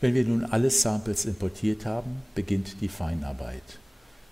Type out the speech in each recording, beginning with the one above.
Wenn wir nun alle Samples importiert haben, beginnt die Feinarbeit.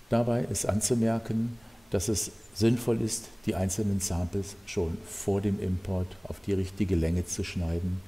Dabei ist anzumerken, dass es sinnvoll ist, die einzelnen Samples schon vor dem Import auf die richtige Länge zu schneiden,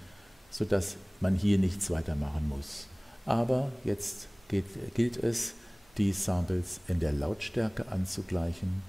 sodass man hier nichts weiter machen muss. Aber jetzt geht, gilt es, die Samples in der Lautstärke anzugleichen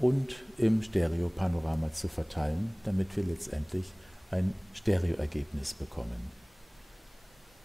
und im Stereopanorama zu verteilen, damit wir letztendlich ein Stereoergebnis bekommen.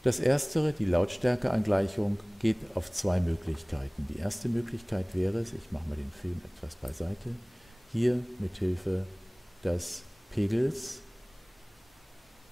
Das erstere, die Lautstärkeangleichung, geht auf zwei Möglichkeiten. Die erste Möglichkeit wäre es, ich mache mal den Film etwas beiseite, hier mit Hilfe des Pegels.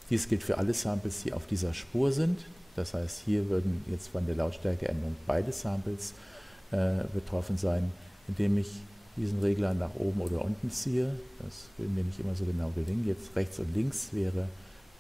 Dies gilt für alle Samples, die auf dieser Spur sind. Das heißt, hier würden jetzt von der Lautstärkeänderung beide Samples äh, betroffen sein, indem ich diesen Regler nach oben oder unten ziehe. Das will mir nicht immer so genau gelingen. Jetzt rechts und links wäre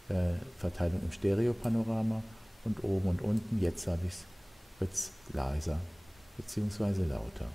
äh, Verteilung im Stereopanorama und oben und unten. Jetzt habe ich es, wird es leiser bzw. lauter.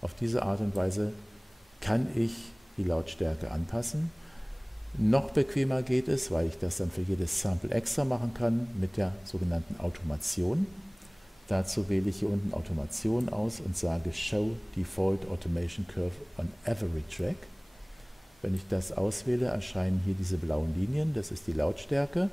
Auf diese Art und Weise kann ich die Lautstärke anpassen. Noch bequemer geht es, weil ich das dann für jedes Sample extra machen kann, mit der sogenannten Automation. Dazu wähle ich hier unten Automation aus und sage Show Default Automation Curve on Every Track. Wenn ich das auswähle, erscheinen hier diese blauen Linien, das ist die Lautstärke.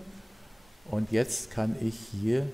Und jetzt kann ich hier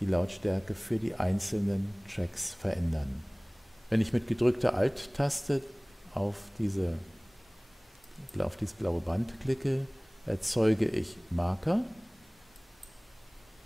die Lautstärke für die einzelnen Tracks verändern. Wenn ich mit gedrückter Alt-Taste auf, diese, auf dieses blaue Band klicke, erzeuge ich Marker.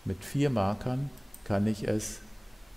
Mit vier Markern kann ich es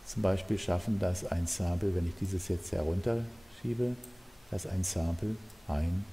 zum Beispiel schaffen, dass ein Sample, wenn ich dieses jetzt herunterschiebe, dass ein Sample ein-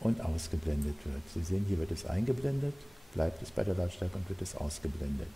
und ausgeblendet wird. Sie sehen, hier wird es eingeblendet bleibt es bei der Lautstärke und wird es ausgeblendet.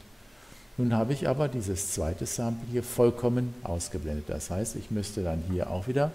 Nun habe ich aber dieses zweite Sample hier vollkommen ausgeblendet. Das heißt, ich müsste dann hier auch wieder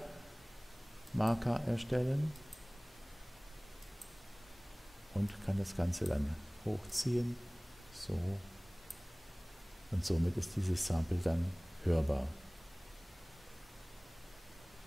Marker erstellen und kann das Ganze dann hochziehen. So. Und somit ist dieses Sample dann hörbar.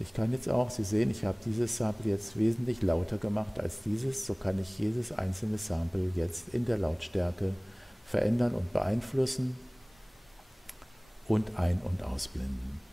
Ich kann jetzt auch, Sie sehen, ich habe dieses Sample jetzt wesentlich lauter gemacht als dieses, so kann ich jedes einzelne Sample jetzt in der Lautstärke verändern und beeinflussen und ein- und ausblenden.